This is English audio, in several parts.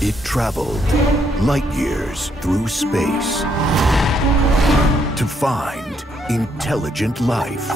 It traveled light years through space to find intelligent life.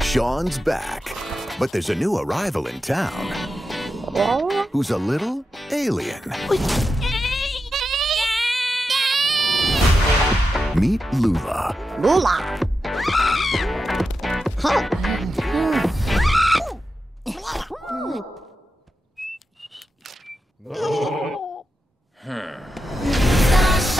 Shaun's back, but there's a new arrival in town who's a little alien. Meet Lula. Lula.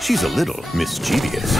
She's a little mischievous.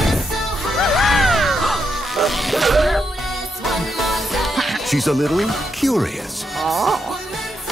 She's a little curious. Oh.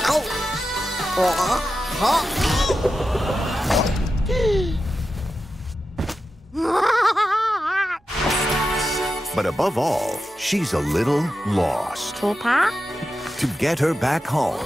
Ow. Oh. Huh. But above all, she's a little lost. Tupa? To get her back home,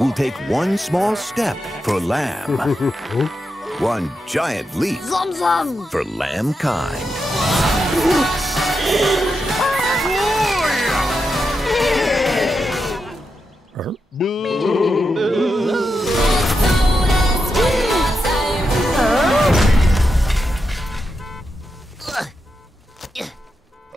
we'll take one small step for lamb. one giant leap Zum zum. for lamb kind.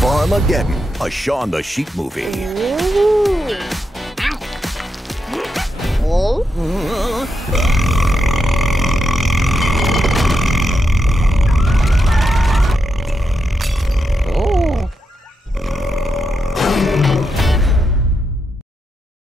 Farmageddon, a Shaun the Sheep movie. Ooh. Ow. Mm-hmm.